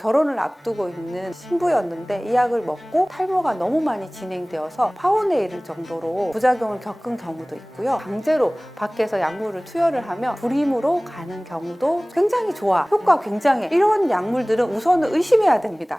결혼을 앞두고 있는 신부였는데 이 약을 먹고 탈모가 너무 많이 진행되어서 파워네일 정도로 부작용을 겪은 경우도 있고요. 강제로 밖에서 약물을 투여를 하면 불임으로 가는 경우도 굉장히 좋아. 효과 굉장해. 이런 약물들은 우선은 의심해야 됩니다.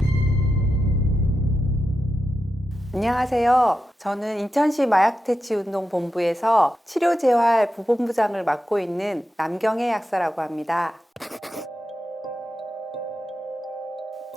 안녕하세요. 저는 인천시 마약퇴치운동본부에서 치료재활 부본부장을 맡고 있는 남경혜 약사라고 합니다.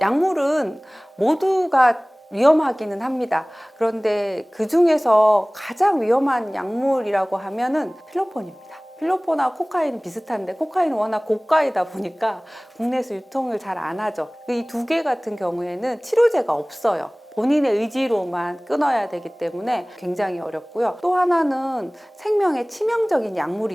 약물은 모두가 위험하기는 합니다. 그런데 그 중에서 가장 위험한 약물이라고 하면은 필로폰입니다. 필로폰하고 코카인 비슷한데 코카인은 워낙 고가이다 보니까 국내에서 유통을 잘 안 하죠. 이 두 개 같은 경우에는 치료제가 없어요. 본인의 의지로만 끊어야 되기 때문에 굉장히 어렵고요. 또 하나는 생명에 치명적인 약물이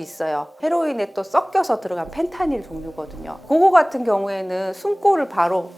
있어요. 헤로인에 또 섞여서 들어간 펜타닐 종류거든요. 그거 같은 경우에는 숨골을 바로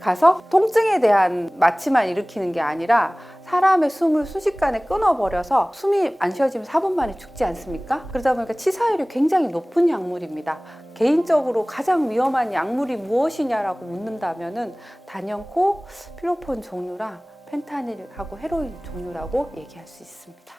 가서 통증에 대한 마취만 일으키는 게 아니라 사람의 숨을 순식간에 끊어버려서 숨이 안 쉬어지면 4분 만에 죽지 않습니까? 그러다 보니까 치사율이 굉장히 높은 약물입니다. 개인적으로 가장 위험한 약물이 무엇이냐라고 묻는다면은 단연코 필로폰 종류랑 펜타닐하고 헤로인 종류라고 얘기할 수 있습니다.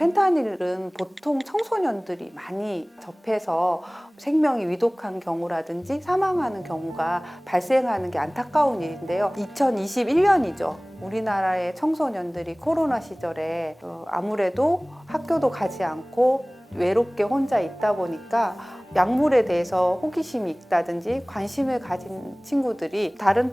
펜타닐은 보통 청소년들이 많이 접해서 생명이 위독한 경우라든지 사망하는 경우가 발생하는 게 안타까운 일인데요. 2021년이죠. 우리나라의 청소년들이 코로나 시절에 어, 아무래도 학교도 가지 않고 외롭게 혼자 있다 보니까 약물에 대해서 호기심이 있다든지 관심을 가진 친구들이 다른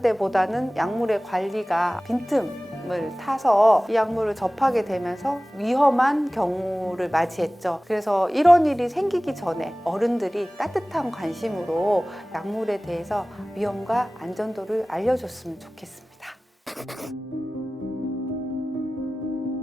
때보다는 약물의 관리가 빈틈 을 타서 이 약물을 접하게 되면서 위험한 경우를 맞이했죠. 그래서 이런 일이 생기기 전에 어른들이 따뜻한 관심으로 약물에 대해서 위험과 안전도를 알려줬으면 좋겠습니다.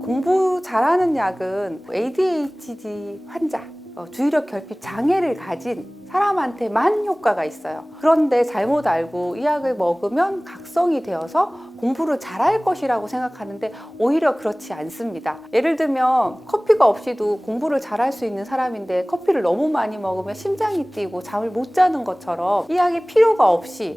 공부 잘하는 약은 ADHD 환자, 어, 주의력 결핍 장애를 가진 사람한테만 효과가 있어요. 그런데 잘못 알고 이 약을 먹으면 각성이 되어서 공부를 잘할 것이라고 생각하는데 오히려 그렇지 않습니다. 예를 들면 커피 가 없이도 공부를 잘할 수 있는 사람인데 커피를 너무 많이 먹으면 심장이 뛰고 잠을 못 자는 것처럼 이 약이 필요가 없이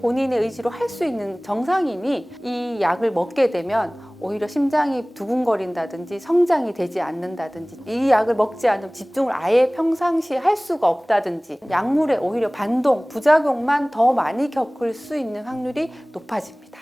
본인의 의지로 할 수 있는 정상인이 이 약을 먹게 되면 오히려 심장이 두근거린다든지 성장이 되지 않는다든지 이 약을 먹지 않으면 집중을 아예 평상시에 할 수가 없다든지 약물에 오히려 반동, 부작용만 더 많이 겪을 수 있는 확률이 높아집니다.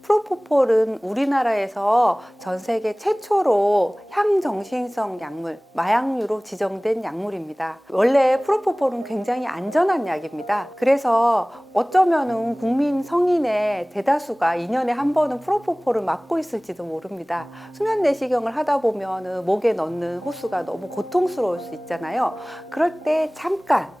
프로포폴은 우리나라에서 전 세계 최초로 향정신성 약물, 마약류로 지정된 약물입니다. 원래 프로포폴은 굉장히 안전한 약입니다. 그래서 어쩌면은 국민 성인의 대다수가 2년에 한 번은 프로포폴을 맞고 있을지도 모릅니다. 수면 내시경을 하다 보면은 목에 넣는 호수가 너무 고통스러울 수 있잖아요. 그럴 때 잠깐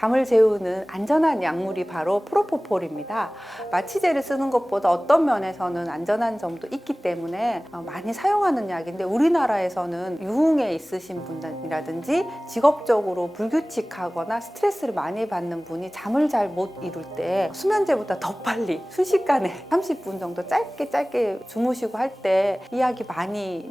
잠을 재우는 안전한 약물이 바로 프로포폴입니다. 마취제를 쓰는 것보다 어떤 면에서는 안전한 점도 있기 때문에 어, 많이 사용하는 약인데 우리나라에서는 유흥에 있으신 분이라든지 직업적으로 불규칙하거나 스트레스를 많이 받는 분이 잠을 잘 못 이룰 때 수면제보다 더 빨리 순식간에 30분 정도 짧게 짧게 주무시고 할 때 이 약이 많이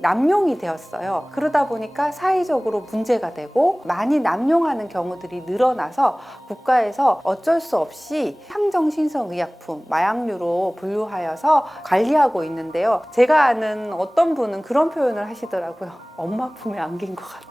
남용이 되었어요. 그러다 보니까 사회적으로 문제가 되고 많이 남용하는 경우들이 늘어나서 국가에서 어쩔 수 없이 향정신성 의약품, 마약류로 분류하여서 관리하고 있는데요. 제가 아는 어떤 분은 그런 표현을 하시더라고요. 엄마 품에 안긴 것 같다.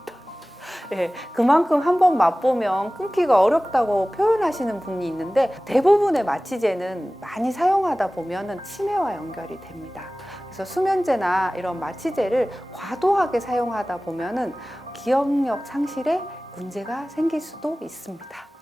예, 그만큼 한 번 맛보면 끊기가 어렵다고 표현하시는 분이 있는데 대부분의 마취제는 많이 사용하다 보면 치매와 연결이 됩니다. 그래서 수면제나 이런 마취제를 과도하게 사용하다 보면 기억력 상실에 문제가 생길 수도 있습니다.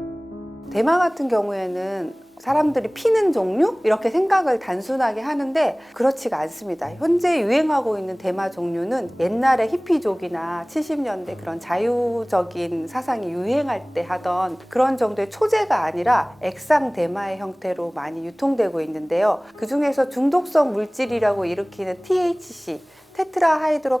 대마 같은 경우에는 사람들이 피는 종류 이렇게 생각을 단순하게 하는데 그렇지가 않습니다. 현재 유행하고 있는 대마 종류는 옛날에 히피족이나 70년대 그런 자유적인 사상이 유행할 때 하던 그런 정도의 초제가 아니라 액상 대마의 형태로 많이 유통되고 있는데요. 그 중에서 중독성 물질이라고 일으키는 THC 테트라 하이드로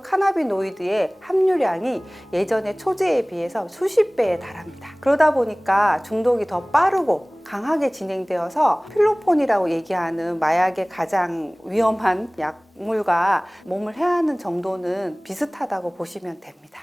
카나비노이드의 함유량이 예전의 초제에 비해서 수십 배에 달합니다. 그러다 보니까 중독이 더 빠르고 강하게 진행되어서 필로폰이라고 얘기하는 마약의 가장 위험한 약물과 몸을 해하는 정도는 비슷하다고 보시면 됩니다.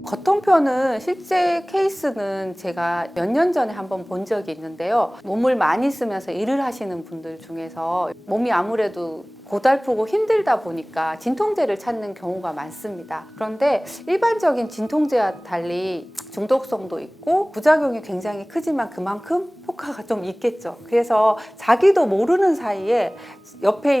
겉통편은 실제 케이스는 제가 몇 년 전에 한번 본 적이 있는데요. 몸을 많이 쓰면서 일을 하시는 분들 중에서 몸이 아무래도 고달프고 힘들다 보니까 진통제를 찾는 경우가 많습니다. 그런데 일반적인 진통제와 달리 중독성도 있고 부작용이 굉장히 크지만 그만큼 효과가 좀 있겠죠. 그래서 자기도 모르는 사이에 옆에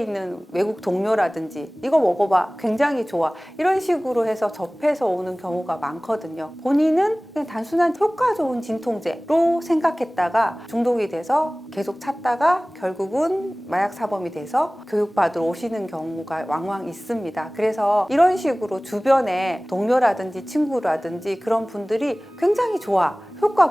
있는 외국 동료라든지 이거 먹어봐 굉장히 좋아 이런 식으로 해서 접해서 오는 경우가 많거든요. 본인은 그냥 단순한 효과 좋은 진통제로 생각했다가 중독이 돼서 계속 찾다가 결국은 마약 사범이 돼서 교육받으러 오시는 경우가 왕왕 있습니다. 그래서 이런 식으로 주변에 동료라든지 친구라든지 그런 분들이 굉장히 좋아. 효과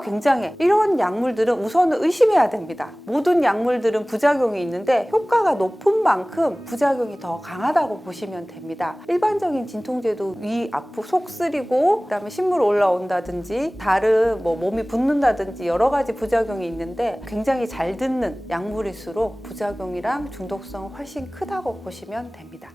굉장해. 이런 약물들은 우선은 의심해야 됩니다. 모든 약물들은 부작용이 있는데 효과가 높은 만큼 부작용이 더 강하다고 보시면 됩니다. 일반적인 진통제도 위 아프 속 쓰리고 그다음에 신물 올라온다든지 다른 뭐 몸이 붓는다든지 여러 가지 부작용이 있는데 굉장히 잘 듣는 약물일수록 부작용이랑 중독성은 훨씬 크다고 보시면 됩니다.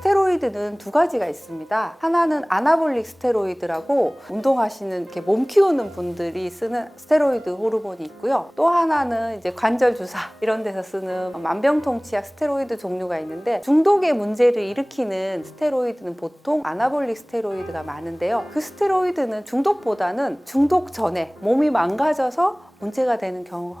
어, 스테로이드는 두 가지가 있습니다. 하나는 아나볼릭 스테로이드라고 운동하시는 이렇게 몸 키우는 분들이 쓰는 스테로이드 호르몬이 있고요. 또 하나는 이제 관절 주사 이런 데서 쓰는 만병통치약 스테로이드 종류가 있는데 중독의 문제를 일으키는 스테로이드는 보통 아나볼릭 스테로이드가 많은데요. 그 스테로이드는 중독보다는 중독 전에 몸이 망가져서 문제가 되는 경우가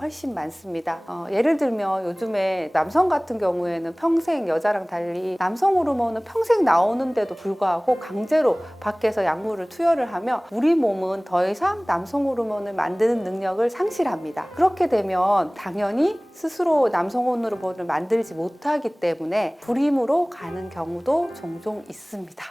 훨씬 많습니다. 어, 예를 들면 요즘에 남성 같은 경우에는 평생 여자랑 달리 남성 호르몬은 평생 나오는데도 불구하고 강제로 밖에서 약물을 투여를 하며 우리 몸은 더 이상 남성 호르몬을 만드는 능력을 상실합니다. 그렇게 되면 당연히 스스로 남성 호르몬을 만들지 못하기 때문에 불임으로 가는 경우도 종종 있습니다.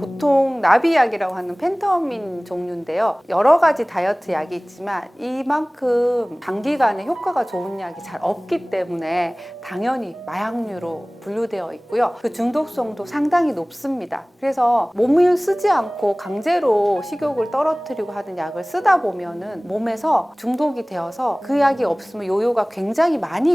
보통 나비약이라고 하는 펜터민 종류인데요. 여러 가지 다이어트 약이 있지만 이만큼 단기간에 효과가 좋은 약이 잘 없기 때문에 당연히 마약류로 분류되어 있고요. 그 중독성도 상당히 높습니다. 그래서 몸을 쓰지 않고 강제로 식욕을 떨어뜨리고 하는 약을 쓰다 보면은 몸에서 중독이 되어서 그 약이 없으면 요요가 굉장히 많이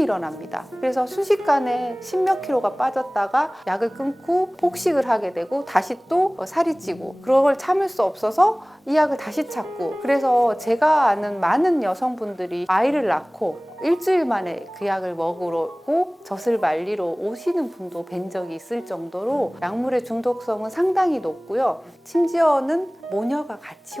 일어납니다. 그래서 순식간에 십몇 킬로가 빠졌다가 약을 끊고 폭식을 하게 되고 다시 또 살이 찌고 그걸 참을 수 없어서 이 약을 다시 찾고 그래서 제가 아는 많은 여성분들이 아이를 낳고 일주일 만에 그 약을 먹으려고 젖을 말리러 오시는 분도 뵌 적이 있을 정도로 약물의 중독성은 상당히 높고요. 심지어는 모녀가 같이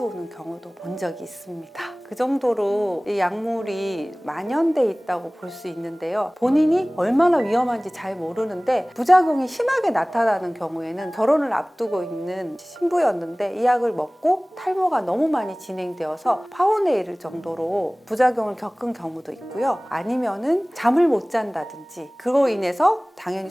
오는 경우도 본 적이 있습니다. 그 정도로 이 약물이 만연돼 있다고 볼 수 있는데요. 본인이 얼마나 위험한지 잘 모르는데 부작용이 심하게 나타나는 경우에는 결혼을 앞두고 있는 신부였는데 이 약을 먹고 탈모가 너무 많이 진행되어서 이를 정도로 부작용을 겪은 경우도 있고요. 아니면은 잠을 못 잔다든지 그로 인해서 당연히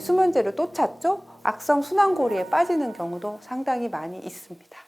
수면제를 또 찾죠. 악성 순환고리에 빠지는 경우도 상당히 많이 있습니다.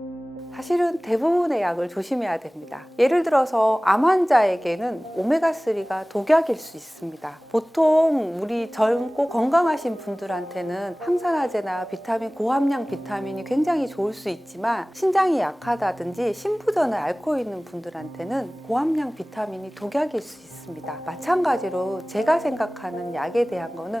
사실은 대부분의 약을 조심해야 됩니다. 예를 들어서 암 환자에게는 오메가3가 독약일 수 있습니다. 보통 우리 젊고 건강하신 분들한테는 항산화제나 비타민, 고함량 비타민이 굉장히 좋을 수 있지만 신장이 약하다든지 신부전을 앓고 있는 분들한테는 고함량 비타민이 독약일 수 있습니다. 마찬가지로 제가 생각하는 약에 대한 거는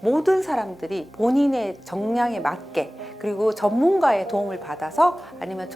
모든 사람들이 본인의 정량에 맞게 그리고 전문가의 도움을 받아서 아니면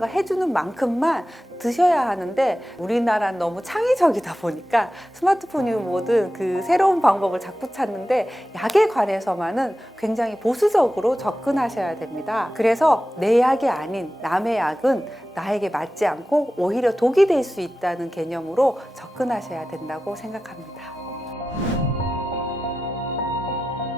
전문가가 해주는 만큼만 드셔야 하는데 우리나라는 너무 창의적이다 보니까 스마트폰이 뭐든 그 새로운 방법을 자꾸 찾는데 약에 관해서만은 굉장히 보수적으로 접근하셔야 됩니다. 그래서 내 약이 아닌 남의 약은 나에게 맞지 않고 오히려 독이 될 수 있다는 개념으로 접근하셔야 된다고 생각합니다.